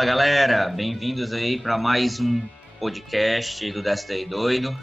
Fala galera, bem-vindos aí para mais um podcast do Destiny Doido.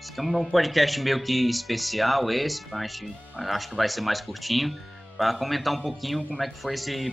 Esse é um podcast meio que especial esse, acho, acho que vai ser mais curtinho, para comentar um pouquinho como é que foi esse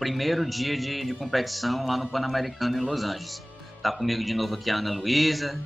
primeiro dia de, de competição lá no Pan-Americano em Los Angeles. Tá comigo de novo aqui a Ana Luísa,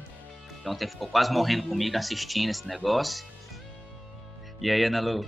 que ontem ficou quase morrendo uhum. comigo assistindo esse negócio. E aí, Ana Lu?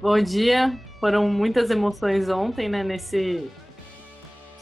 Bom dia. Foram muitas emoções ontem, né? Nesse,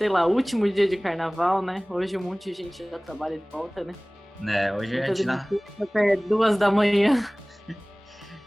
sei lá, último dia de carnaval, né? Hoje um monte de gente já trabalha de volta, né? Né, hoje a gente tá... Até duas da manhã.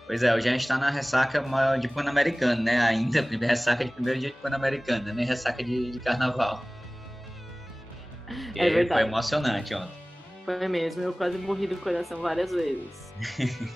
Pois é, hoje a gente tá na ressaca de Pan-Americano, né? Ainda, ressaca de primeiro dia de Pan-Americano, nem ressaca de, de carnaval. É e verdade. Foi emocionante ontem. Foi mesmo, eu quase morri do coração várias vezes.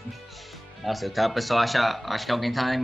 Nossa, eu tava, o pessoal acha, acho que alguém tá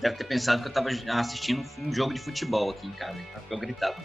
deve ter pensado que eu tava assistindo um jogo de futebol aqui em casa, porque eu gritava.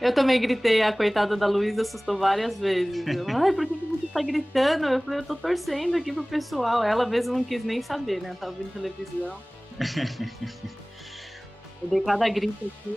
Eu também gritei, a coitada da Luísa assustou várias vezes. Eu, Ai, por que você tá gritando? Eu falei, eu tô torcendo aqui pro pessoal. Ela mesmo não quis nem saber, né? Eu tava vendo televisão. eu dei cada grito aqui.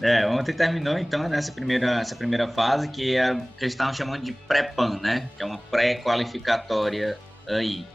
É, ontem terminou então nessa primeira, essa primeira fase que, é, que eles estavam chamando de pré-pan, né? Que é uma pré-qualificatória aí.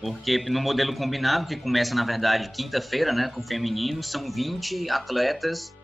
Porque no modelo combinado, que começa na verdade quinta-feira, né, com o feminino, são 20 atletas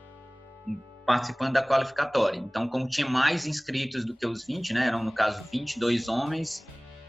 participando da qualificatória. Então, como tinha mais inscritos do que os 20, né, eram no caso 22 homens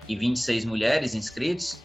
e 26 mulheres inscritos,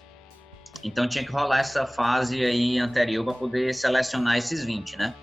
então tinha que rolar essa fase aí anterior para poder selecionar esses 20, né?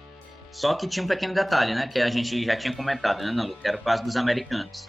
Só que tinha um pequeno detalhe, né? Que a gente já tinha comentado, né, Nalu? Que era o caso dos americanos.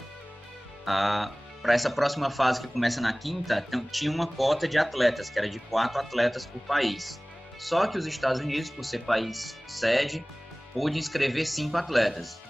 Ah, Para essa próxima fase que começa na quinta, então, tinha uma cota de atletas, que era de quatro atletas por país. Só que os Estados Unidos, por ser país sede, pôde inscrever cinco atletas.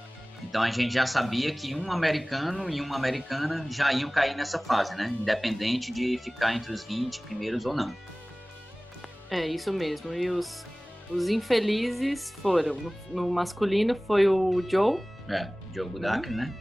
Então a gente já sabia que um americano e uma americana já iam cair nessa fase, né? Independente de ficar entre os 20 primeiros ou não. É, isso mesmo. E os os infelizes foram. No, no masculino foi o Joe. É, Joe Budak, uhum. né?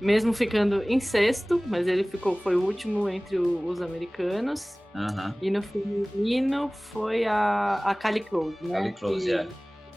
Mesmo ficando em sexto, mas ele ficou, foi o último entre o, os americanos. Uhum. E no feminino foi a, a Cali Close, né? Cali Close, é.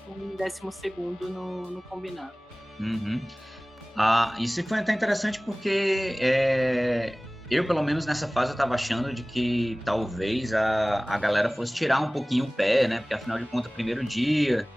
Em décimo segundo no, no combinado. Uhum. Ah, isso foi até interessante porque é, eu, pelo menos nessa fase, eu tava achando de que talvez a, a galera fosse tirar um pouquinho o pé, né? Porque afinal de contas, primeiro dia,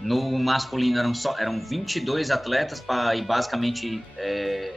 no masculino eram só eram 22 atletas para e basicamente é,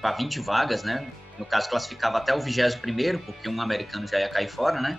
para 20 vagas, né? No caso, classificava até o 21 porque um americano já ia cair fora, né?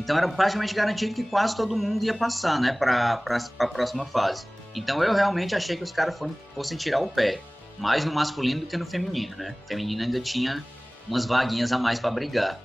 Então era praticamente garantido que quase todo mundo ia passar, né, para a próxima fase. Então eu realmente achei que os caras fossem tirar o pé mais no masculino do que no feminino, né? O feminino ainda tinha umas vaguinhas a mais para brigar.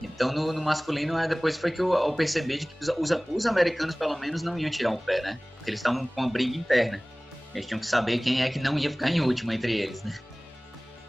Então, no, no, masculino, é, depois foi que eu, eu percebi de que os, os, os, americanos, pelo menos, não iam tirar o pé, né? Porque eles estavam com uma briga interna. Eles tinham que saber quem é que não ia ficar em último entre eles, né?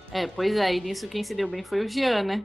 É, pois é, e nisso quem se deu bem foi o Jean, né?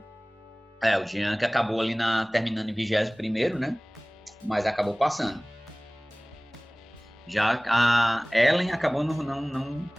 É, o Jean que acabou ali na, terminando em 21 né? Mas acabou passando. Já a Ellen acabou não, não, não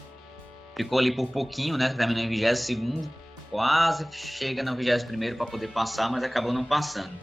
ficou ali por pouquinho, né? Terminou em 22 quase chega no 21 para poder passar, mas acabou não passando.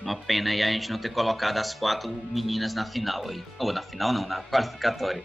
Uma pena aí a gente não ter colocado as quatro meninas na final aí. Ou na final não, na qualificatória.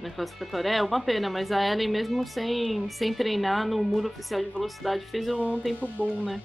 Na classificatória é uma pena, mas a Ellen mesmo sem, sem treinar no muro oficial de velocidade fez um tempo bom, né?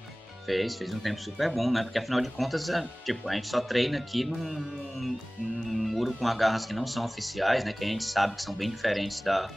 Fez, fez um tempo super bom, né? Porque afinal de contas, é, tipo, a gente só treina aqui num, num muro com agarras que não são oficiais, né? Que a gente sabe que são bem diferentes da,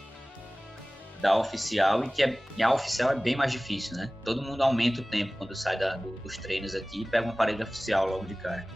da oficial e que é, e a oficial é bem mais difícil, né? Todo mundo aumenta o tempo quando sai da, do, dos treinos aqui e pega uma parede oficial logo de cara.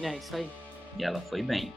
É, isso aí. E ela foi bem.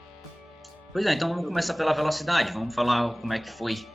Pois é, então vamos começar pela velocidade. Vamos falar como é que foi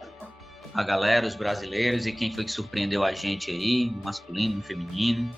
a galera, os brasileiros e quem foi que surpreendeu a gente aí, no masculino, no feminino.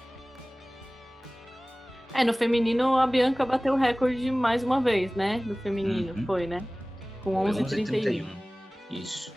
É, no feminino a Bianca bateu o recorde mais uma vez, né? No feminino, uhum. foi, né? Com 11h31. Isso.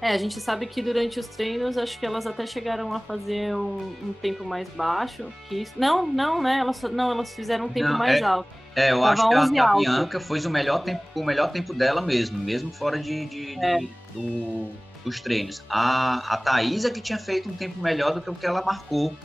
É, a gente sabe que durante os treinos, acho que elas até chegaram a fazer um, um tempo mais baixo que isso. Não, não, né? Elas, não, elas fizeram um tempo não, mais é, alto. É, eu Tava acho que a, a Bianca foi o melhor tempo, o melhor tempo dela mesmo, mesmo fora de, de, é. de do, dos treinos. A, a Thaís é que tinha feito um tempo melhor do que o que ela marcou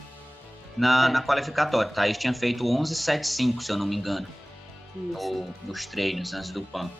na, é. na qualificatória. A Thaís tinha feito 11,75, se eu não me engano. no, nos treinos antes do PAN.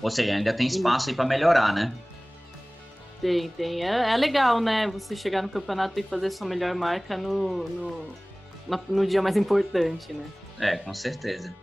Ou seja, ainda tem espaço aí para melhorar, né? Tem, tem. É, é, legal, né? Você chegar no campeonato e fazer sua melhor marca no, no, no dia mais importante, né? É, com certeza.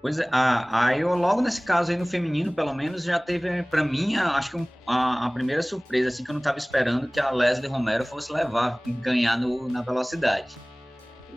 Pois é, aí eu logo nesse caso aí no feminino, pelo menos, já teve para mim, acho que um, a, a, primeira surpresa, assim, que eu não estava esperando que a Leslie Romero fosse levar, ganhar no, na velocidade.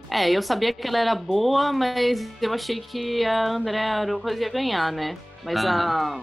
É, eu sabia que ela era boa, mas eu achei que a Andréa Arojas ia ganhar, né? Mas a,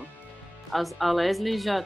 a, a Leslie já,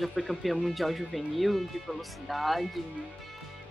já foi campeã mundial juvenil de velocidade.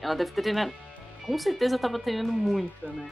Ela deve ter treinado, com certeza estava treinando muito, né?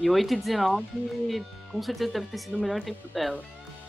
E 8 e 19 com certeza deve ter sido o melhor tempo dela.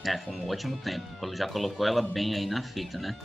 É, foi um ótimo tempo. Já colocou ela bem aí na fita, né?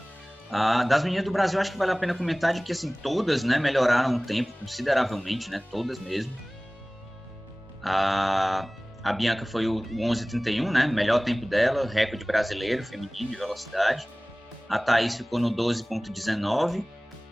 Ah, das meninas do Brasil, acho que vale a pena comentar de que, assim, todas, né, melhoraram o tempo consideravelmente, né? Todas mesmo. A, a Bianca foi o 11:31, né? Melhor tempo dela, recorde brasileiro, feminino de velocidade. A Thaís ficou no 12.19.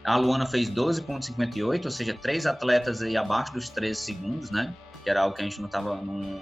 A Luana fez 12.58, ou seja, três atletas aí abaixo dos 13 segundos, né? Que era algo que a gente não estava não,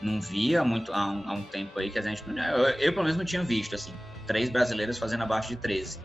não via muito há um, há um, tempo aí que a gente não, eu, eu pelo menos não tinha visto assim três brasileiras fazendo abaixo de 13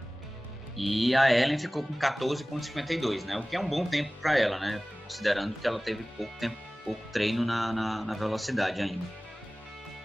e a Ellen ficou com 14,52 né? O que é um bom tempo para ela né? Considerando que ela teve pouco tempo pouco treino na, na, na velocidade ainda.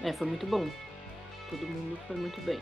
É foi muito bom. Todo mundo foi muito bem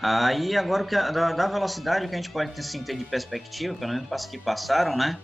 aí agora o que da, da velocidade o que a gente pode assim, ter de perspectiva pelo menos para as que passaram né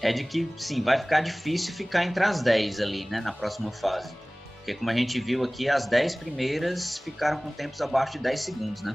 é de que, sim, vai ficar difícil ficar entre as 10 ali, né, na próxima fase. Porque, como a gente viu aqui, as 10 primeiras ficaram com tempos abaixo de 10 segundos, né?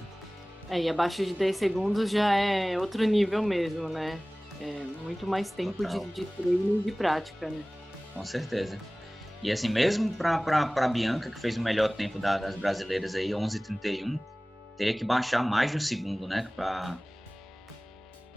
É, e abaixo de 10 segundos já é outro nível mesmo, né? É muito mais tempo de, de, treino e de prática, né? Com certeza. E assim, mesmo para a Bianca, que fez o melhor tempo da, das brasileiras aí, 11h31, teria que baixar mais de um segundo, né? Para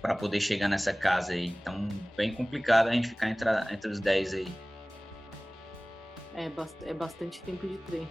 para poder chegar nessa casa aí. Então, bem complicado a gente ficar entre, entre os 10 aí. É, é bastante tempo de treino.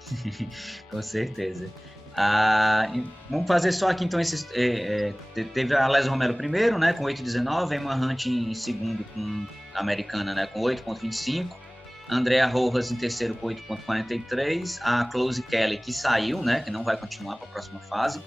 Com certeza. Ah, vamos fazer só aqui então esses. É, é, teve a Les Romero primeiro, né, com 8,19, Emma Hunt em segundo com a americana, né, com 8,25. Andrea Rojas em terceiro com 8,43. A Close Kelly, que saiu, né, que não vai continuar para a próxima fase,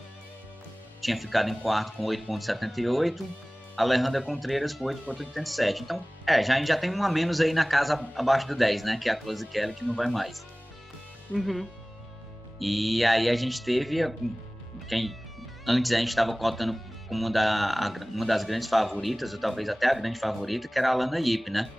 tinha ficado em quarto com 8,78. Alejandra Contreiras com 8,87. Então, é, já, a gente já tem um a menos aí na casa abaixo do 10, né? Que é a Close Kelly, que não vai mais. Uhum. E aí a gente teve, quem antes a gente estava cotando como uma, da, uma das grandes favoritas, ou talvez até a grande favorita, que era a Lana Yip, né?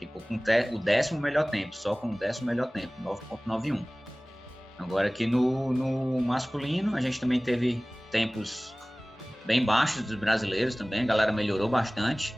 Ficou com o décimo melhor tempo, só com o décimo melhor tempo, 9.91. Agora aqui no, no masculino, a gente também teve tempos bem baixos dos brasileiros também, a galera melhorou bastante.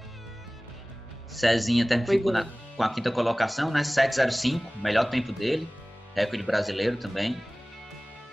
Cezinha até ficou na, com a quinta colocação, né? 705, melhor tempo dele, recorde brasileiro também.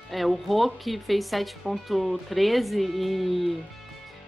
É, o Roque fez 7.13 e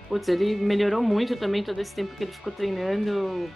putz, ele melhorou muito também todo esse tempo que ele ficou treinando.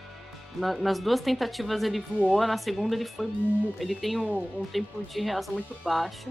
Na, nas duas tentativas ele voou, na segunda ele foi ele tem um, um tempo de reação muito baixo.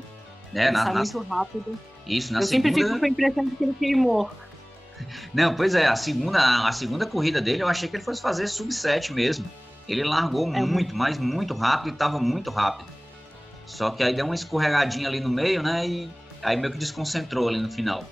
É, na, sai muito rápido. Isso, na Eu segunda... sempre fico com a impressão de que ele queimou. Não, pois é, a segunda, a segunda corrida dele eu achei que ele fosse fazer sub 7 mesmo. Ele largou é muito, mas muito rápido e estava muito rápido. Só que aí deu uma escorregadinha ali no meio, né? E aí meio que desconcentrou ali no final.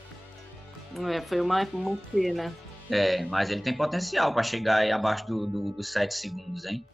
É, foi uma, uma pena. É, mas ele tem potencial para chegar aí abaixo dos do, do 7 segundos, hein?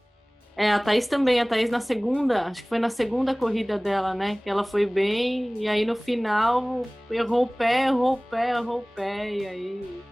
É, a Thaís também, a Thaís na segunda, acho que foi na segunda corrida dela, né? Que ela foi bem, e aí no final errou o pé, errou o pé, errou o pé, e aí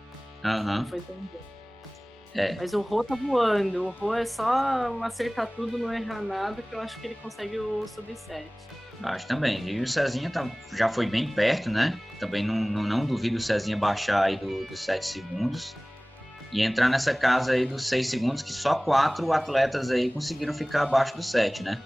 uhum. não foi tão bem. É. Mas o Rô tá voando, o Rô é só acertar tudo, não errar nada, que eu acho que ele consegue o sub-7. Acho também. E o Cezinha tá, já foi bem perto, né? Também não, não, não duvido o Cezinha baixar aí dos do 7 segundos e entrar nessa casa aí dos seis segundos, que só quatro atletas aí conseguiram ficar abaixo do sete, né?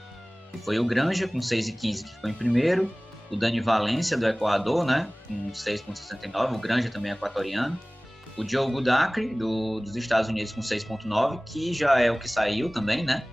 Que foi o Granja com 6 e 15, que ficou em primeiro, o Dani Valência do Equador, né, com 6.69, o Granja também é equatoriano, o Diogo Dacre do, dos Estados Unidos com 6.9, que já é o que saiu também, né?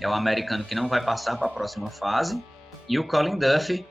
É o americano que não vai passar para a próxima fase. E o Colin Duffy,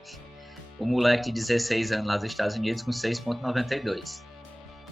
o moleque de 16 anos lá dos Estados Unidos com 6.92.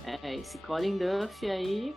É, esse Colin Duff aí.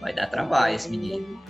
Vai dar trabalho esse menino.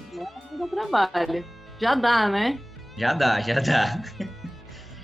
Não dá trabalho. Já dá, né? Já dá, já dá.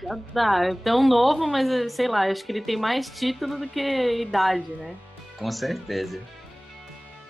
Já dá. É tão novo, mas sei lá, acho que ele tem mais título do que idade, né? Com certeza.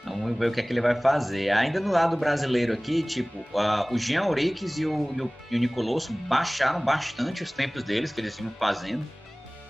Vamos ver o que é que ele vai fazer. Ainda no lado brasileiro aqui, tipo, uh, o Jean Ourix e o, e o, o Nicolosso baixaram bastante os tempos deles que eles vinham fazendo.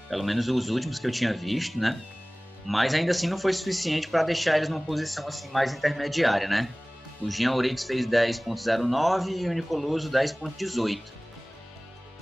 Pelo menos os últimos que eu tinha visto, né? Mas ainda assim não foi suficiente para deixar eles numa posição assim mais intermediária, né? O Jean Ourix fez 10.09 e o Nicoloso 10.18.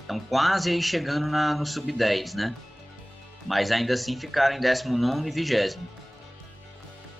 Então quase aí chegando na, no sub-10, né? Mas ainda assim ficaram em 19 e 20.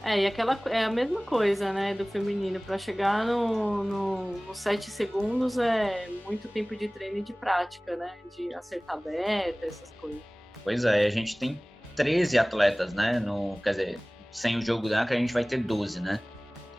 É, e aquela é a mesma coisa, né, do feminino. Para chegar no, no, no 7 segundos é muito tempo de treino e de prática, né? De acertar beta, essas coisas. Pois é, a gente tem 13 atletas, né? No, quer dizer, sem o jogo da que a gente vai ter 12, né?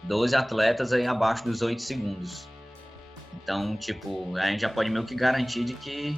12 atletas aí abaixo dos 8 segundos. Então, tipo, a gente já pode meio que garantir de que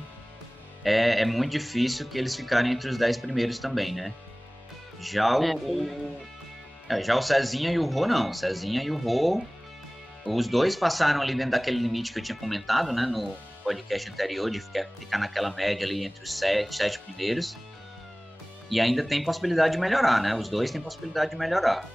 é, é muito difícil que eles ficarem entre os 10 primeiros também, né? Já o, é, o é, já o Cezinha e o Rô não. O Cezinha e o Rô, os dois passaram ali dentro daquele limite que eu tinha comentado, né, no podcast anterior, de ficar, ficar naquela média ali entre os sete, sete primeiros. E ainda tem possibilidade de melhorar, né? Os dois têm possibilidade de melhorar.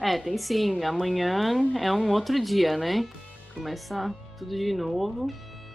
É, tem sim. Amanhã é um outro dia, né? Começa tudo de novo.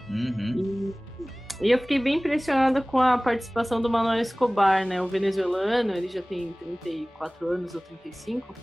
Uhum. E eu fiquei bem impressionada com a participação do Manuel Escobar, né? O venezuelano, ele já tem 34 anos ou 35.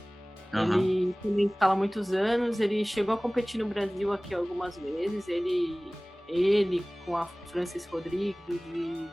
Uhum. Ele também fala há muitos anos, ele chegou a competir no Brasil aqui algumas vezes. Ele, ele com a Francis Rodrigues e,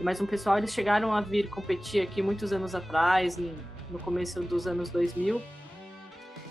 e mais um pessoal, eles chegaram a vir competir aqui muitos anos atrás, no começo dos anos 2000.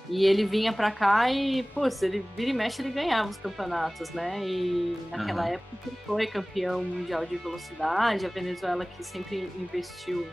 E ele vinha para cá e, putz, ele vira e mexe, ele ganhava os campeonatos, né? E naquela uhum. época ele foi campeão mundial de velocidade, a Venezuela que sempre investiu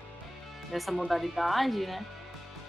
nessa modalidade, né?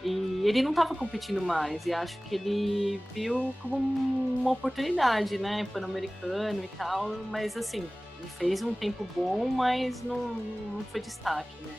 E ele não estava competindo mais, e acho que ele viu como uma oportunidade, né? Pan-americano e tal, mas assim, ele fez um tempo bom, mas não, não foi destaque, né?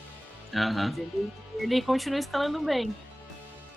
Uhum. Ele, ele continua escalando bem.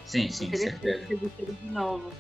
Sim, sim, certeza. De novo.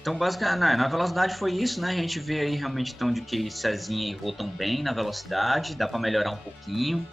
Então, basicamente, na velocidade foi isso, né? A gente vê aí realmente então de que Cezinha e Rô estão bem na velocidade, dá para melhorar um pouquinho.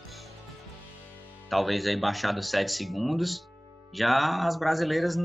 Talvez aí baixar dos 7 segundos. Já as brasileiras,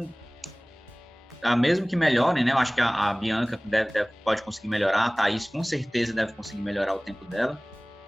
a mesmo que melhorem, né? Eu acho que a, a Bianca deve, deve, pode conseguir melhorar, a Thaís com certeza deve conseguir melhorar o tempo dela,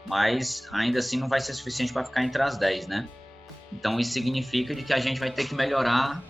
mas ainda assim não vai ser suficiente para ficar entre as 10, né? Então isso significa de que a gente vai ter que melhorar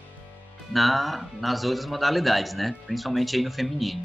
na, nas outras modalidades, né? Principalmente aí no feminino.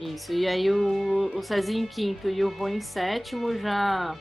Isso, e aí o, o Cezinho em quinto e o Rô em sétimo já,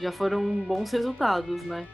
já foram bons resultados, né?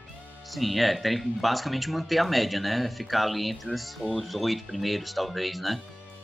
Sim, é, tem que basicamente manter a média, né? Ficar ali entre os, os oito primeiros, talvez, né?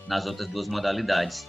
Nas outras duas modalidades.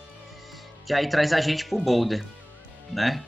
Que aí traz a gente pro boulder, né?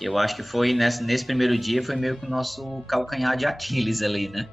Eu acho que foi nesse, nesse primeiro dia, foi meio que o nosso calcanhar de Aquiles ali, né?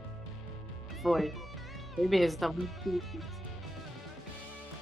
Foi. Foi mesmo, tá muito difícil.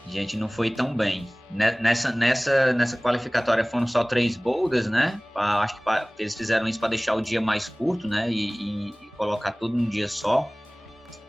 A gente não foi tão bem. Nessa, nessa, nessa qualificatória foram só três boulders, né? Acho que eles fizeram isso para deixar o dia mais curto, né? E, e, e, colocar tudo num dia só.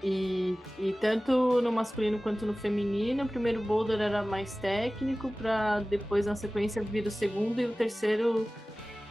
E, e tanto no masculino quanto no feminino, o primeiro boulder era mais técnico, para depois na sequência vir o segundo e o terceiro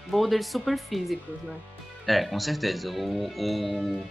boulder super físicos, né? É, com certeza. O, o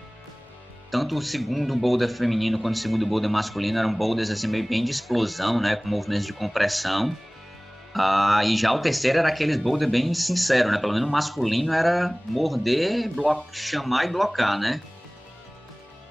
tanto o segundo boulder feminino quanto o segundo boulder masculino eram boulders assim meio bem de explosão, né, com movimentos de compressão. Ah, e já o terceiro era aqueles boulder bem sincero, né? Pelo menos o masculino era morder, bloco, chamar e blocar, né?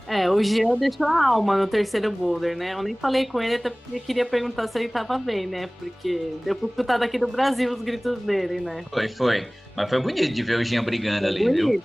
É, o Jean deixou a alma no terceiro boulder, né? Eu nem falei com ele, até porque queria perguntar se ele tava bem, né? Porque deu pra escutar daqui do Brasil os gritos dele, né? Foi, foi. Mas foi bonito de ver o Jean brigando foi ali, bonito. viu?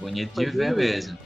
Bonito foi de ver mesmo.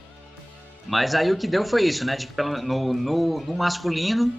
Mas aí o que deu foi isso, né? De, no, no, no masculino,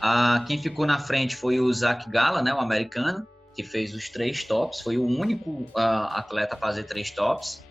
a, quem ficou na frente foi o Zach Gala, né? O americano, que fez os três tops. Foi o único a, atleta a fazer três tops.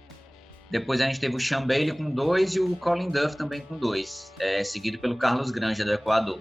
Depois a gente teve o Sean Bailey com dois e o Colin Duff também com dois, é, seguido pelo Carlos Granja do Equador.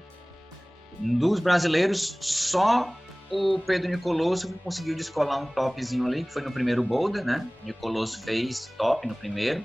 Dos brasileiros, só o Pedro Nicoloso conseguiu descolar um topzinho ali, que foi no primeiro boulder, né? Nicoloso fez top no primeiro.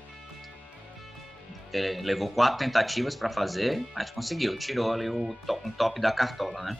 Ele levou quatro tentativas para fazer, mas conseguiu. Tirou ali o top, um top da cartola, né?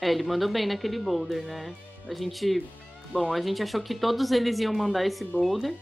É, ele mandou bem naquele boulder, né? A gente, bom, a gente achou que todos eles iam mandar esse boulder.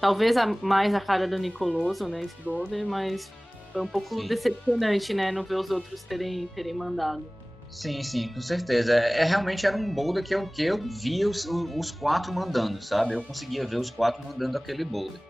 Talvez a, mais a cara do Nicoloso, né, esse boulder, mas foi um pouco sim. decepcionante, né, não ver os outros terem, terem mandado. Sim, sim, com certeza. É, é realmente era um boulder que eu, que eu via os, os quatro mandando, sabe? Eu conseguia ver os quatro mandando aquele boulder.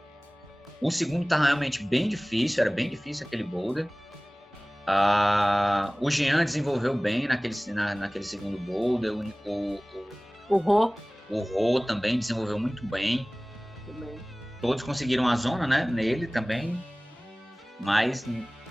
O segundo tá realmente bem difícil, era bem difícil aquele boulder. Ah, o Jean desenvolveu bem naquele, na, naquele segundo boulder. O, o, o, Rô. O Rô também desenvolveu muito bem. Também. Todos conseguiram a zona, né? Nele também. Mas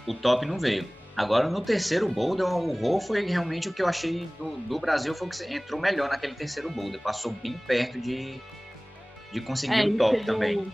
o top não veio. Agora, no terceiro boulder, o Rô foi realmente o que eu achei do, do Brasil, foi que entrou melhor naquele terceiro boulder. Passou bem perto de, de conseguir é, o top também.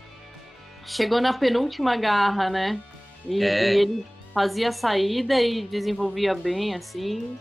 Chegou na penúltima garra, né? E, é... e ele fazia a saída e desenvolvia bem, assim.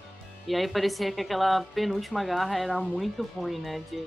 E aí parecia que aquela penúltima garra era muito ruim, né? De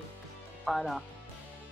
parar.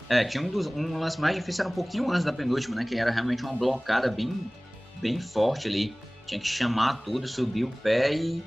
É, tinha um, dos, um lance mais difícil, era um pouquinho antes da penúltima, né? Que era realmente uma blocada bem, bem forte ali. Tinha que chamar tudo, subir o pé e,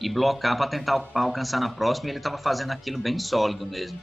e blocar para tentar alcançar na próxima. E ele estava fazendo aquilo bem sólido mesmo.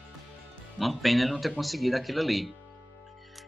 Uma pena ele não ter conseguido aquilo ali.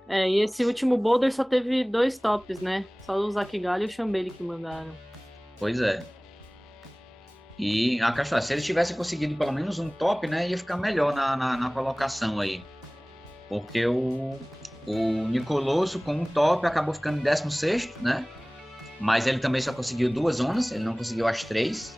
É, e esse último boulder só teve dois tops, né? Só o Zakigali e o Chambele que mandaram. Pois é. E a Cachoeira, se eles tivessem conseguido pelo menos um top, né, ia ficar melhor na, na, na colocação aí. Porque o, o Nicoloso com um top acabou ficando em 16, né? Mas ele também só conseguiu duas zonas, ele não conseguiu as três.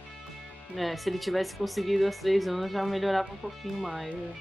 É, se ele tivesse conseguido as três zonas já melhorava um pouquinho mais. Né?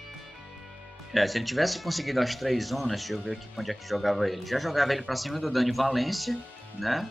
É, se ele tivesse conseguido as três zonas, deixa eu ver aqui onde é que jogava ele. Já jogava ele para cima do Dani Valência, né?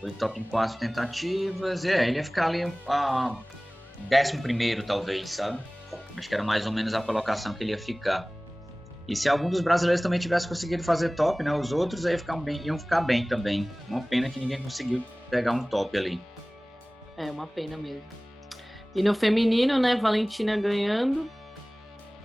Foi top em quatro tentativas. É, ele ia ficar ali a décimo primeiro, talvez, sabe? Acho que era mais ou menos a colocação que ele ia ficar. E se algum dos brasileiros também tivesse conseguido fazer top, né? Os outros aí ficar bem, iam ficar bem também. Uma pena que ninguém conseguiu pegar um top ali. É, uma pena mesmo. E no feminino, né? Valentina ganhando.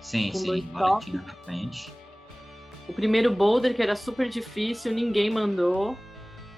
Sim, sim, Valentina na frente. O primeiro boulder, que era super difícil, ninguém mandou.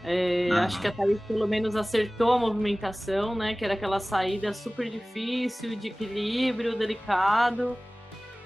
É, acho que a Thaís pelo menos acertou a movimentação, né? Que era aquela saída super difícil, de equilíbrio, delicado.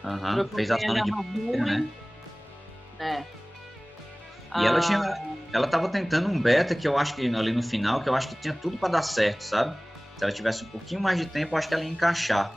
Uhum. Fez a zona de ruim. né? É. E ah... ela tinha. Ela tava tentando um beta que eu acho que ali no final, que eu acho que tinha tudo para dar certo, sabe? Se ela tivesse um pouquinho mais de tempo, eu acho que ela ia encaixar.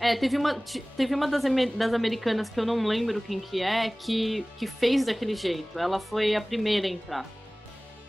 É, teve uma, teve uma das, das americanas que eu não lembro quem que é, que, que fez daquele jeito. Ela foi a primeira a entrar.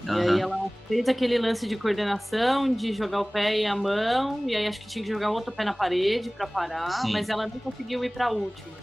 Uhum. E aí ela fez aquele lance de coordenação, de jogar o pé e a mão, e aí acho que tinha que jogar outro pé na parede para parar, Sim. mas ela não conseguiu ir para a última.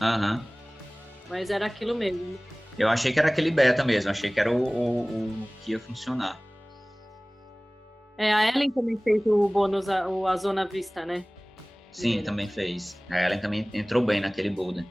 Aham. Uhum. Mas era aquilo mesmo. Eu achei que era aquele beta mesmo, achei que era o, o, o que ia funcionar. É, a Ellen também fez o bônus, a, a zona vista, né? Sim, também fez. A Ellen também entrou bem naquele boulder.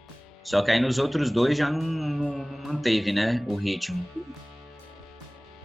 Só que aí nos outros dois já não, não, manteve, né, o ritmo.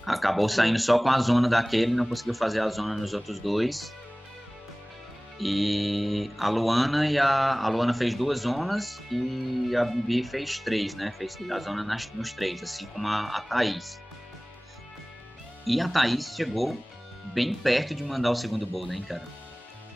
Acabou saindo só com a zona daquele, não conseguiu fazer a zona nos outros dois. E a Luana e a, a Luana fez duas zonas e a Bibi fez três, né? Fez a zona nas, nos três, assim como a, a Thaís. E a Thaís chegou bem perto de mandar o segundo boulder, hein, cara?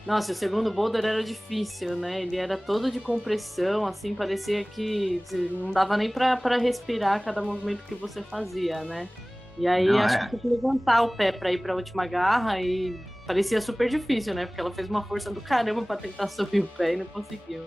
Nossa, o segundo boulder era difícil, né? Ele era todo de compressão, assim, parecia que não dava nem para respirar cada movimento que você fazia, né? E aí não, acho é. que tinha que levantar o pé para ir para a última garra e parecia super difícil, né? Porque ela fez uma força do caramba para tentar subir o pé e não conseguiu.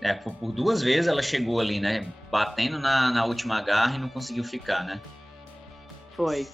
É, por, por, duas vezes ela chegou ali, né? Batendo na, na última garra e não conseguiu ficar, né? Foi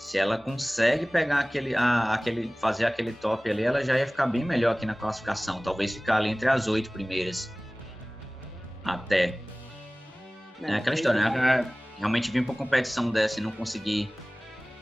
se ela consegue pegar aquele, a, aquele, fazer aquele top ali, ela já ia ficar bem melhor aqui na classificação. Talvez ficar ali entre as oito primeiras. Até. É, é aquela história, né? Realmente vir para competição dessa e não conseguir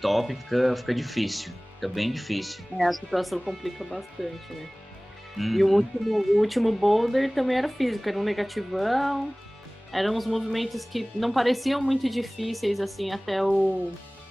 top fica, fica difícil. Fica bem difícil. É, a situação complica bastante, né? Uhum. E o último, o último boulder também era físico, era um negativão. Eram uns movimentos que não pareciam muito difíceis, assim, até o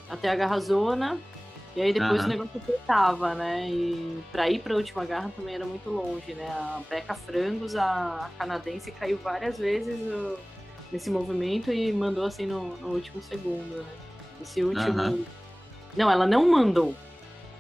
até a garra zona. E aí depois uhum. o negócio apertava, né? E para ir para a última garra também era muito longe, né? A Beca Frangos, a canadense, caiu várias vezes. esse movimento e mandou assim no, no último segundo, né? Esse último. Uhum. Não, ela não mandou.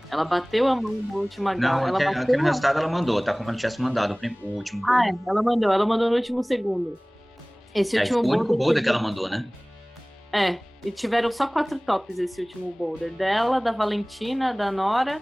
Ela bateu a mão no último Não, ela aqui, aqui no resultado ela mandou, tá como ela tivesse mandado o último. Ah, é, ela mandou, ela mandou no último segundo. Esse é, último o único boulder que ela mandou, né? É, e tiveram só quatro tops esse último boulder. Dela, da Valentina, da Nora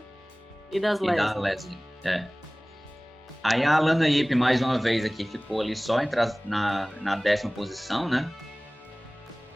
e das e Leslie. da Leslie, é. Aí a Alana Yip, mais uma vez aqui, ficou ali só entre as, na, na décima posição, né?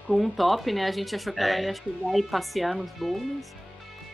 Com um top, né? A gente achou que é. ela ia chegar e passear nos boulders.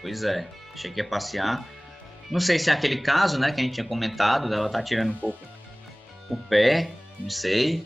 Pois é, achei que ia passear. Não sei se é aquele caso, né, que a gente tinha comentado, dela tá tirando um pouco o pé, não sei.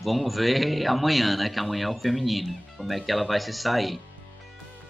Vamos ver amanhã, né? Que amanhã é o feminino. Como é que ela vai se sair.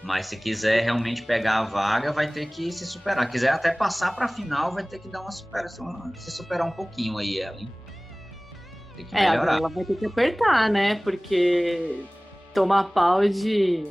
Mas se quiser realmente pegar a vaga, vai ter que se superar. Quiser até passar para a final, vai ter que dar uma superação, se superar um pouquinho aí ela, hein? Tem que é, melhorar. ela vai ter que apertar, né? Porque tomar pau de,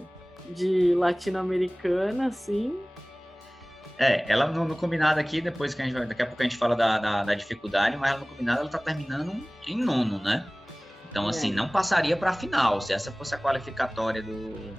de latino-americana, assim. É, ela no, no, combinado aqui, depois que a gente daqui a pouco a gente fala da, da, da dificuldade, mas ela no combinado ela tá terminando em nono, né? Então, assim, é. não passaria para a final. Se essa fosse a qualificatória do,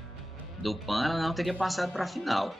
do PAN, ela não teria passado para a final.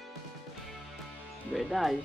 Verdade.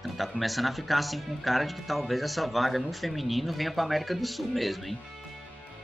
Então tá começando a ficar assim com cara de que talvez essa vaga no feminino venha para América do Sul mesmo, hein?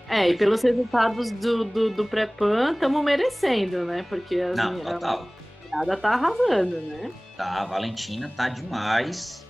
É, e pelos resultados do, do, do pré-PAN, estamos merecendo, né? Porque as não, total. a tá arrasando, né? Tá, a Valentina tá demais.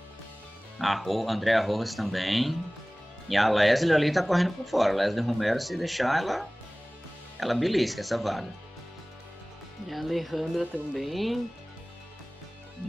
A Ro, Andréa Rojas também. E a Leslie ali tá correndo por fora. A Leslie Romero, se deixar, ela, ela belisca essa vaga. E a Alejandra também.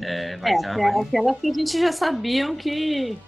É, vai é, ser uma... aquelas que a gente já sabiam que,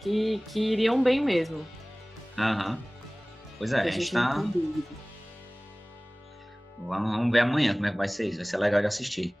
que, que iriam bem mesmo. Aham. Pois é, a, a gente, tá. Vamos, vamos ver amanhã como é que vai ser isso. Vai ser legal de assistir.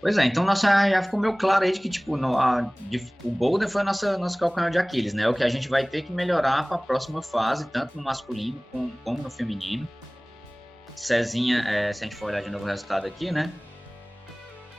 Pois é, então nossa, já ficou meio claro aí de que, tipo, no, a, de, o Boulder foi nossa, nosso calcanhar de Aquiles, né? É o que a gente vai ter que melhorar para a próxima fase, tanto no masculino como, como no feminino. Cezinha, é, se a gente for olhar de novo o resultado aqui, né?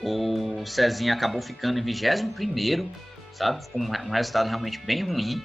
O Cezinha acabou ficando em 21 sabe? Ficou um, um, resultado realmente bem ruim.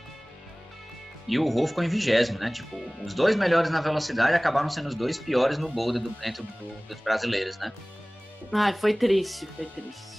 E o Rô ficou em 20 né? Tipo, os dois melhores na velocidade acabaram sendo os dois piores no boulder do, entre do, dos brasileiros, né? Ai, foi triste, foi triste.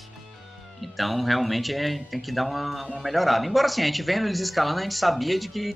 Então, realmente, é, tem que dar uma, uma, melhorada. Embora, assim, a gente vendo eles escalando, a gente sabia de que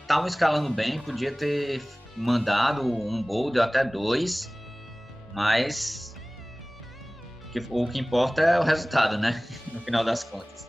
estavam escalando bem, podia ter mandado um boulder até dois, mas o que importa é o resultado, né? No final das contas.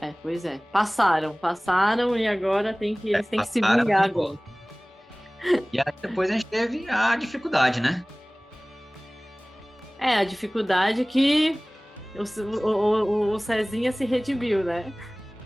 É, pois é. Passaram, passaram e agora tem que, eles é, têm que se vingar agora. E aí depois a gente teve a dificuldade, né? É, a dificuldade que o, o, o, Cezinha se redimiu, né?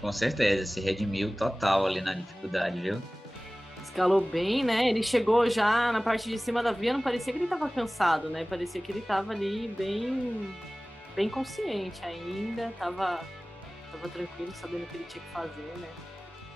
Com certeza, se redimiu total ali na dificuldade, viu? Escalou bem, né? Ele chegou já na parte de cima da via, não parecia que ele estava cansado, né? Parecia que ele estava ali bem, bem consciente ainda, tava, tava tranquilo, sabendo o que ele tinha que fazer, né?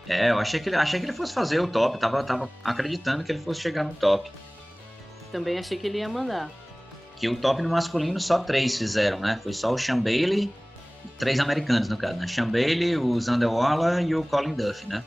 É, eu achei que ele, achei que ele fosse fazer o top, tava, tava acreditando que ele fosse chegar no top. Também achei que ele ia mandar que o top no masculino só três fizeram, né? Foi só o Sean Bailey, três americanos no caso, né? Sean Bailey, o Zander Waller e o Colin Duff, né?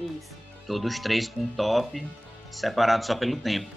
Isso. Todos três com top, separados só pelo tempo.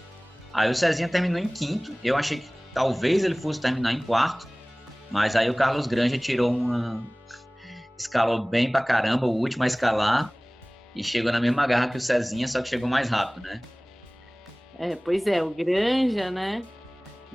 Aí o Cezinha terminou em quinto. Eu achei que talvez ele fosse terminar em quarto, mas aí o Carlos Granja tirou uma. escalou bem pra caramba, o último a escalar, e chegou na mesma garra que o Cezinha, só que chegou mais rápido, né? É, pois é, o Granja, né?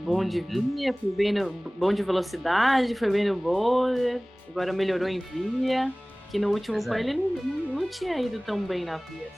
Bom de uhum. via, foi bem no, bom de velocidade, foi bem no boulder, agora melhorou em via, que no último pois é. ele não, não, tinha ido tão bem na via.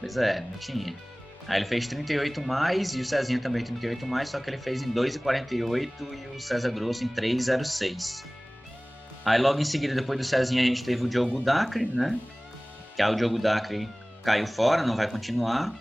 Pois é, não tinha. Aí ele fez 38 mais e o Cezinha também 38 mais, só que ele fez em 2,48 e o César Grosso em 3,06. Aí logo em seguida, depois do Cezinha, a gente teve o Diogo Dacre, né? Que aí o Diogo Dacre caiu fora, não vai continuar.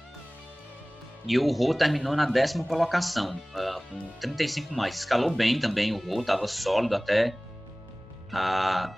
E o Rô terminou na décima colocação, uh, com 35 mais. Escalou bem também o Rô, estava sólido até a,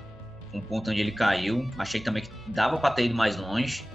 um ponto onde ele caiu. Achei também que dava para ter ido mais longe.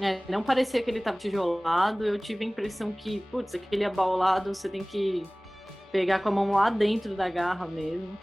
É, não parecia que ele estava tijolado. Eu tive a impressão que, putz, aquele abaulado você tem que pegar com a mão lá dentro da garra mesmo.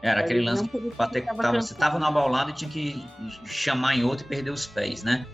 Era aquele lance que, que tava, você estava no abaulado e tinha que chamar em outro e perder os pés, né?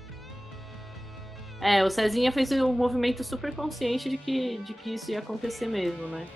É, o Cezinha fez um movimento super consciente de que, de que isso ia acontecer mesmo, né?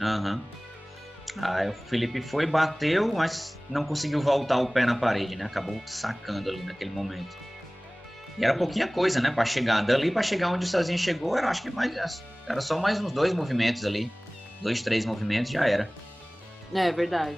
Aham. Uhum. Aí o Felipe foi, bateu, mas não conseguiu voltar o pé na parede, né? Acabou sacando ali naquele momento. E era pouquinha coisa, né, para chegar. Dali para chegar onde o Cezinha chegou, era acho que mais era só mais uns dois movimentos ali. Dois, três movimentos já era. É verdade.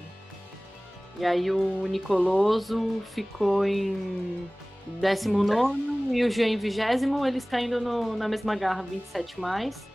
E aí o Nicoloso ficou em 19 e o Jean em 20, eles caindo no, na mesma garra, 27 mais.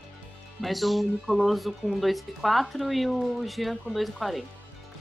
Mas Isso. o Nicoloso com 2,4 e o Jean com 2,40.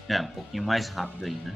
É, um pouquinho mais rápido aí, né?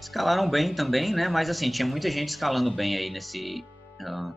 Escalaram bem também, né? Mas assim, tinha muita gente escalando bem aí nesse, uh,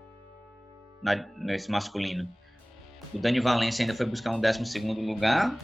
na, nesse masculino. O Dani Valência ainda foi buscar um 12 lugar,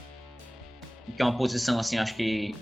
que é uma posição, assim, acho que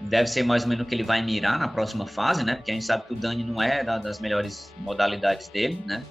deve ser mais ou menos o que ele vai mirar na próxima fase, né? Porque a gente sabe que o Dani não é das melhores modalidades dele, né?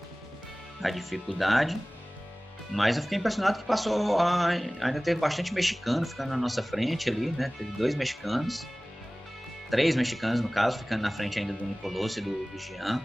A dificuldade. Mas eu fiquei impressionado que passou. A, ainda teve bastante mexicano ficando na nossa frente ali, né? Teve dois mexicanos. Três mexicanos, no caso, ficando na frente ainda do Nicoloso e do, do Jean.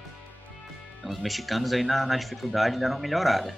Então, os mexicanos aí na, na dificuldade deram uma melhorada.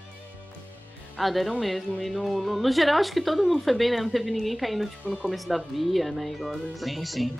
Ah, deram mesmo. E no, no, no, geral, acho que todo mundo foi bem, né? Não teve ninguém caindo, tipo, no começo da via, né? Igual Sim, sim.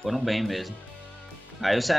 Foram bem mesmo. Aí o Cé,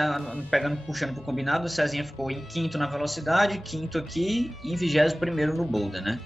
pegando, puxando pro combinado, o Cezinha ficou em quinto na velocidade, quinto aqui e em vigésimo primeiro no boulder, né?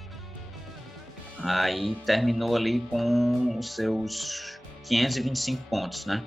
Aí terminou ali com os seus 525 pontos, né?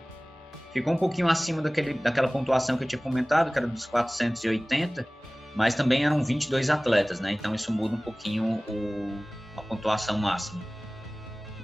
Ficou um pouquinho acima daquele, daquela pontuação que eu tinha comentado, que era dos 480, mas também eram 22 atletas, né? Então isso muda um pouquinho o, a pontuação máxima.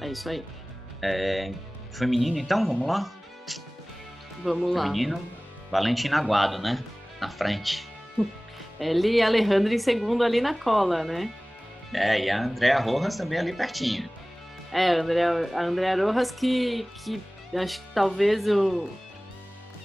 É isso aí. É, feminino, então, vamos lá? Vamos lá. Feminino, Valentina Aguado, né? Na frente. Ele e Alejandro em segundo ali na cola, né? É, e a Andrea Rojas também ali pertinho. É, a Andrea, a Andrea Rojas que, que acho que talvez o,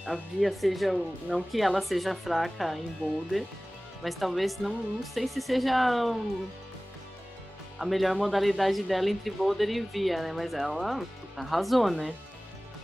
a Via seja, não que ela seja fraca em boulder, mas talvez não, não sei se seja um, a melhor modalidade dela entre boulder e via, né? Mas ela arrasou, né?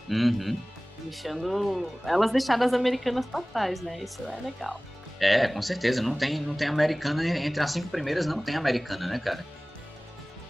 Uhum. Deixando elas deixaram as americanas para trás, né? Isso é legal. É, com certeza. Não tem, não tem americana entre as cinco primeiras, não tem americana, né, cara?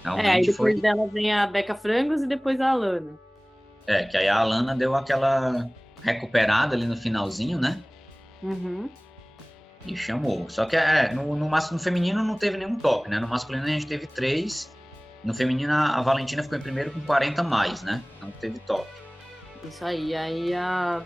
Realmente é, aí depois foi... dela vem a Beca Frangos e depois a Alana. É, que aí a Alana deu aquela recuperada ali no finalzinho, né? Uhum. E chamou. Só que é, no, no, no feminino não teve nenhum top, né? No masculino a gente teve três. No feminino a Valentina ficou em primeiro com 40 mais, né? Não teve top. Isso aí. Aí a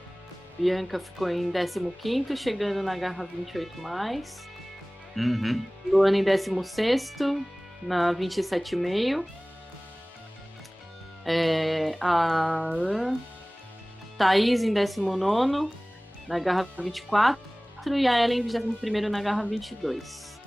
Bianca ficou em 15, chegando na garra 28 mais. Uhum. Luana em 16, na 27,5. É, a Thaís em 19, na garra 24 e a Ellen em 21 na garra 22.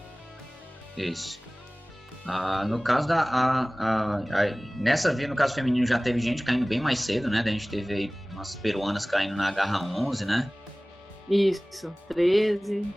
Isso. Ah, no caso da. A, a, a, nessa via, no caso feminino, já teve gente caindo bem mais cedo, né? A gente teve aí umas peruanas caindo na garra 11, né? Isso, 13.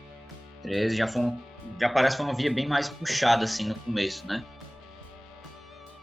13, já, foi um, já parece que foi uma via bem mais puxada, assim, no começo, né?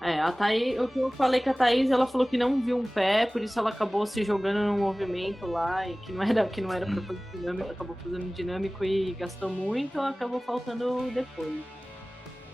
É, a Thaís, eu falei que a Thaís, ela falou que não viu um pé, por isso ela acabou se jogando no movimento lá, e que não era, que não era hum. pra fazer dinâmico, acabou fazendo dinâmico e gastou muito, acabou faltando depois.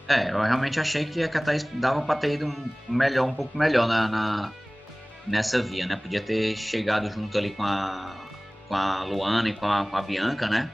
É, eu realmente achei que a Thaís dava pra ter ido um melhor, um pouco melhor na, na, nessa via, né? Podia ter chegado junto ali com a, com a Luana e com a, com a Bianca, né?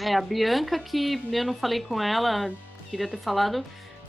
É, a Bianca que eu não falei com ela, queria ter falado,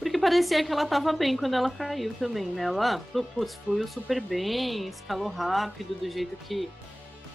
porque parecia que ela tava bem quando ela caiu também, né? Ela, putz, fluiu super bem, escalou rápido, do jeito que,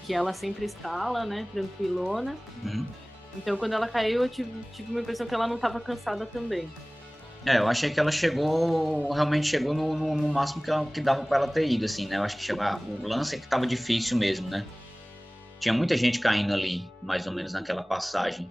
que ela sempre escala, né? Tranquilona. Uhum. Então, quando ela caiu, eu tive, tive uma impressão que ela não tava cansada também. É, eu achei que ela chegou, realmente chegou no, no, no máximo que, ela, que dava para ela ter ido, assim, né? Eu acho que chegou, ah, o lance é que tava difícil mesmo, né? Tinha muita gente caindo ali, mais ou menos naquela passagem.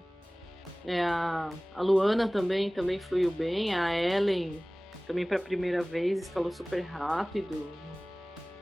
É, a, a Luana também, também fluiu bem. A Ellen também para a primeira vez escalou super rápido.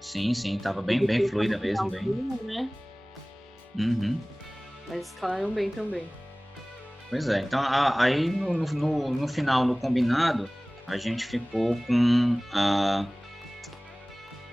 Sim, sim, tava bem, bem fluida mesmo, bem. Né? Uhum. Mas escalaram bem também. Pois é, então a, aí no, no, no, final, no combinado, a gente ficou com a,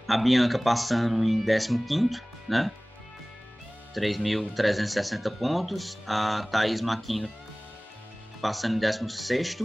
a Bianca passando em 15, né? 3.360 pontos. A Thaís Maquino passando em 16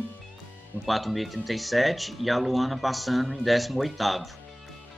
com 4.037 e a Luana passando em 18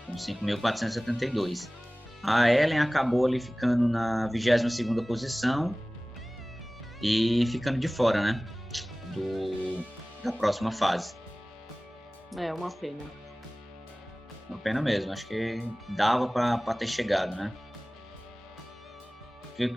com 5.472. A Ellen acabou ali ficando na 22ª posição e ficando de fora, né, do, da próxima fase. É, uma pena. Uma pena mesmo, acho que dava para ter chegado, né?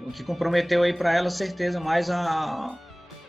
O que comprometeu aí para ela, certeza, mais a,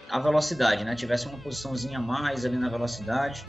a velocidade, né? Tivesse uma posiçãozinha mais ali na velocidade.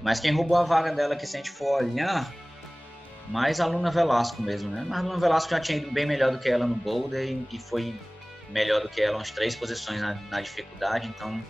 Mas quem roubou a vaga dela, que se a gente for olhar, mais a Luna Velasco mesmo, né? Mas a Luna Velasco já tinha ido bem melhor do que ela no Boulder e, e foi melhor do que ela umas três posições na, na, dificuldade, então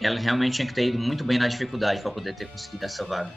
ela realmente tinha que ter ido muito bem na dificuldade para poder ter conseguido essa vaga.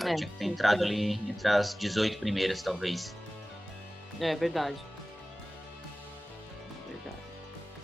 Ela é, tinha que ter entrado ali entre as 18 primeiras, talvez. É verdade.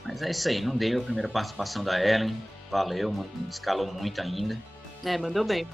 Mas é isso aí, não deu a primeira participação da Ellen. Valeu, escalou muito ainda. É, mandou bem.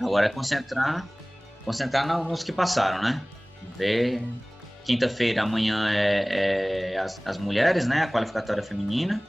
Agora é concentrar, concentrar nos que passaram, né? Ver. Quinta-feira, amanhã é, é as, as, mulheres, né? A qualificatória feminina.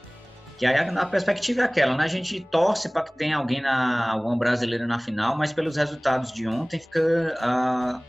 Que aí a, a perspectiva é aquela, né? A gente torce para que tenha alguém na alguma brasileira na final, mas pelos resultados de ontem fica a,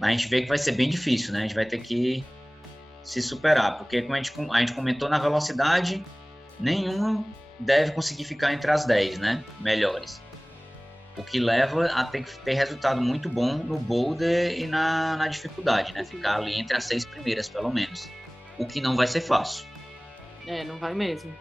a gente vê que vai ser bem difícil, né? A gente vai ter que se superar, porque como a gente, a gente comentou na velocidade, nenhuma deve conseguir ficar entre as 10, né, melhores. O que leva a ter que ter resultado muito bom no boulder e na, na dificuldade, né, ficar ali entre as seis primeiras, pelo menos. O que não vai ser fácil. É, não vai mesmo.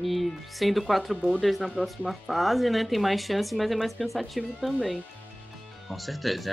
E sendo quatro boulders na próxima fase, né, tem mais chance, mas é mais cansativo também. Com certeza.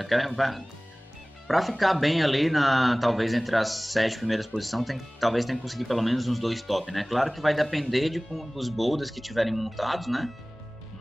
Para ficar bem ali na talvez entre as sete primeiras posições, tem, talvez tenha que conseguir pelo menos uns dois top, né? Claro que vai depender de, dos boulders que tiverem montados, né?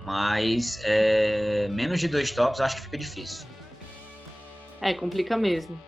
Mas é, menos de dois tops acho que fica difícil. É, complica mesmo.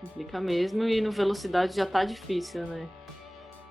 Complica mesmo e no velocidade já tá difícil, né?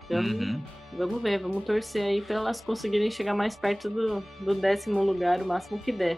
Então, uhum. vamos ver, vamos torcer aí para elas conseguirem chegar mais perto do, do décimo lugar o máximo que der.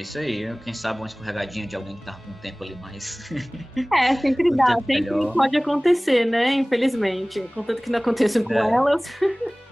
Isso aí, quem sabe uma escorregadinha de alguém que tá com tempo ali mais. É, sempre dá, sempre melhor. pode acontecer, né? Infelizmente. Contanto que não aconteça com é. elas.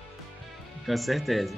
Com certeza.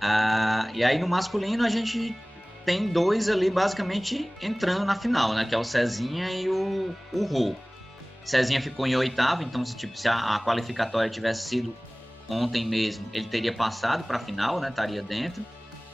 Ah, e aí no masculino a gente tem dois ali basicamente entrando na final, né? Que é o Cezinha e o, o Rô. Cezinha ficou em oitavo, então se, tipo, se a, a qualificatória tivesse sido ontem mesmo, ele teria passado para a final, né? Estaria dentro.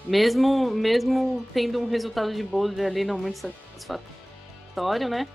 Mesmo, mesmo tendo um resultado de boulder ali não muito satisfatório, né?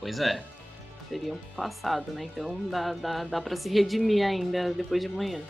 Pois é. Teriam passado, né? Então dá, dá, dá para se redimir ainda depois de amanhã.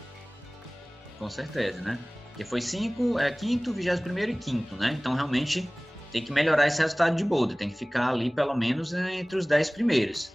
Com certeza, né? Porque foi cinco, é quinto, vigésimo primeiro e quinto, né? Então realmente tem que melhorar esse resultado de boulder, tem que ficar ali pelo menos entre os dez primeiros.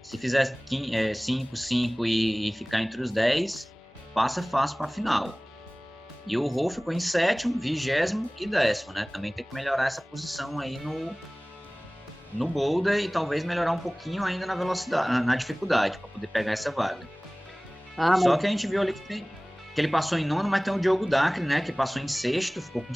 Se fizer 5, 5 é, e, e ficar entre os 10, passa fácil para a final. E o Rô ficou em sétimo, vigésimo e décimo, né? Também tem que melhorar essa posição aí no, no boulder e talvez melhorar um pouquinho ainda na velocidade, na dificuldade, para poder pegar essa vaga. Ah, Só mas... que a gente viu ali que, tem, que ele passou em nono, mas tem o Diogo Dacre, né? Que passou em sexto, ficou com.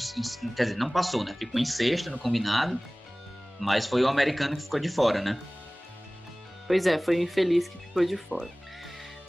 Quer dizer, não passou, né? Ficou em sexto no combinado, mas foi o americano que ficou de fora, né? Pois é, foi o infeliz que ficou de fora.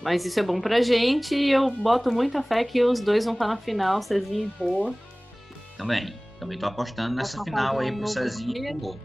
Mas isso é bom pra gente e eu boto muita fé que os dois vão estar na final, Cezinho e Rô. Também. Também tô apostando nessa final aí pro Cezinho e pro Rô.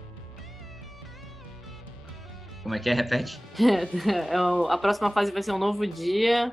Como é que é? Repete. É, a próxima fase vai ser um novo dia.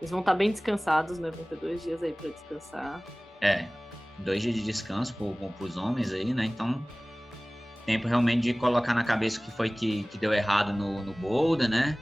Eles vão estar bem descansados, né? Vão ter dois dias aí para descansar. É, dois dias de descanso para os homens aí, né? Então, tempo realmente de colocar na cabeça o que foi que, que deu errado no, no Boulder, né?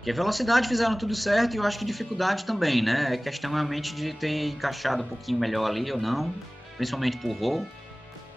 Porque velocidade fizeram tudo certo e eu acho que dificuldade também, né? É questão realmente de ter encaixado um pouquinho melhor ali ou não, principalmente por Rô.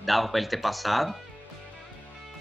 Dava para ele ter passado.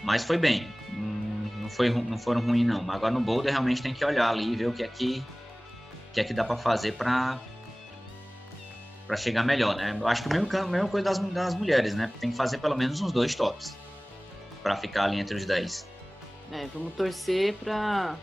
Mas foi bem. Não, foi, não foram ruins, não. Mas agora no Boulder realmente tem que olhar ali e ver o que é que, que, é que dá para fazer para para chegar melhor, né? Eu acho que o mesmo, a mesma coisa das, das mulheres, né? Tem que fazer pelo menos uns dois tops para ficar ali entre os 10. É, vamos torcer para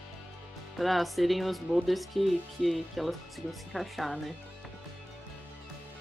para serem os boulders que, que, que elas consigam se encaixar, né?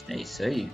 É isso aí.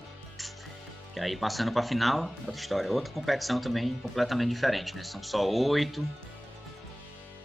Que aí passando para a final, outra história. Outra competição também completamente diferente, né? São só oito.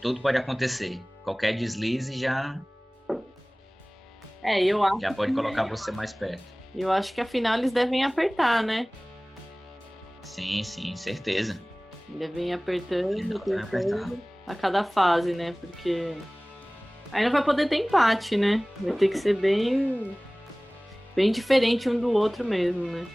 Tudo pode acontecer. Qualquer deslize já. É, eu acho. Já pode colocar você mais perto. Eu acho que afinal eles devem apertar, né? Sim, sim, certeza. Devem apertando, apertando a cada fase, né? Porque aí não vai poder ter empate, né? Vai ter que ser bem bem diferente um do outro mesmo, né?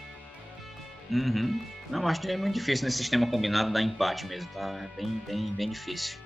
Uhum. Não, acho que é muito difícil nesse sistema combinado dar empate mesmo, tá? É bem, bem, bem difícil.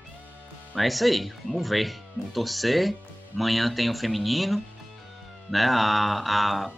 Mas é isso aí, vamos ver. Vamos torcer. Amanhã tem o feminino, né? A, a...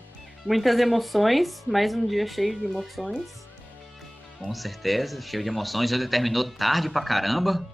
Muitas emoções, mais um dia cheio de emoções. Com certeza, cheio de emoções. Hoje terminou tarde pra caramba.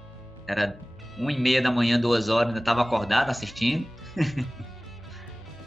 Era uma e meia da manhã, duas horas, ainda estava acordado assistindo.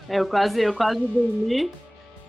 é, eu quase, eu quase dormi.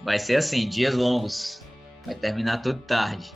Vai ser assim, dias longos. Vai terminar tudo tarde.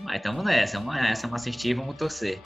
Mas estamos nessa, vamos nessa, vamos assistir, vamos torcer.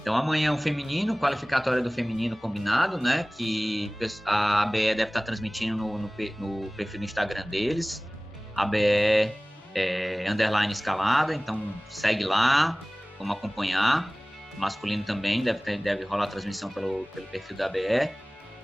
Então amanhã o feminino, qualificatória do feminino combinado, né? Que a ABE deve estar transmitindo no, no, no perfil do Instagram deles. ABE é, underline escalada, então segue lá, vamos acompanhar. Masculino também deve, ter, deve rolar a transmissão pelo, pelo perfil da ABE.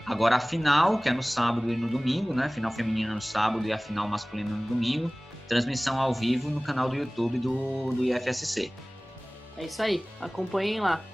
Agora a final, que é no sábado e no domingo, né? Final feminina no sábado e a final masculina no domingo. Transmissão ao vivo no canal do YouTube do, do IFSC. É isso aí, acompanhem lá.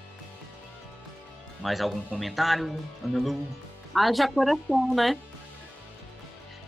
Mais algum comentário, Ana Lu? Haja coração, né?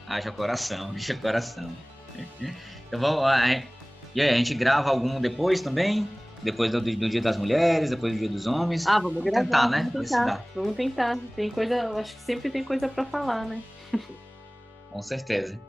Haja coração, haja coração. Então vamos lá. E aí, a gente grava algum depois também? Depois do, do, Dia das Mulheres, depois do Dia dos Homens? Ah, vamos, tentar, né? Vamos tentar. vamos tentar. Tem coisa, acho que sempre tem coisa para falar, né? Com certeza.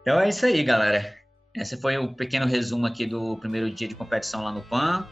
Então é isso aí, galera. Esse foi o pequeno resumo aqui do primeiro dia de competição lá no PAN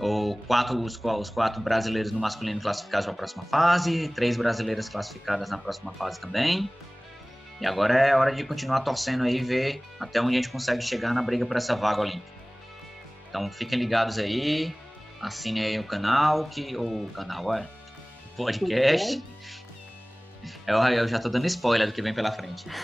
o quatro, os, os, quatro brasileiros no masculino classificados para a próxima fase, três brasileiras classificadas na próxima fase também. E agora é hora de continuar torcendo aí e ver até onde a gente consegue chegar na briga para essa vaga olímpica. Então fiquem ligados aí, assinem aí o canal, que o canal é podcast. Eu, eu já estou dando spoiler do que vem pela frente.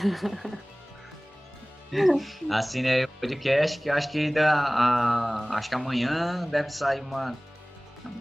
Assine aí o podcast, que acho que ainda. A, acho que amanhã deve sair uma.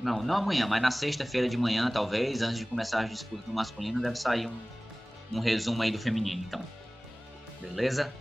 Não, não amanhã, mas na sexta-feira de manhã, talvez, antes de começar as disputas no masculino, deve sair um, um resumo aí do feminino, então. Beleza?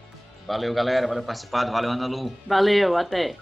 Valeu, galera. Valeu participado. Valeu, Ana Lu. Valeu, até.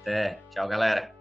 Até. Tchau, galera.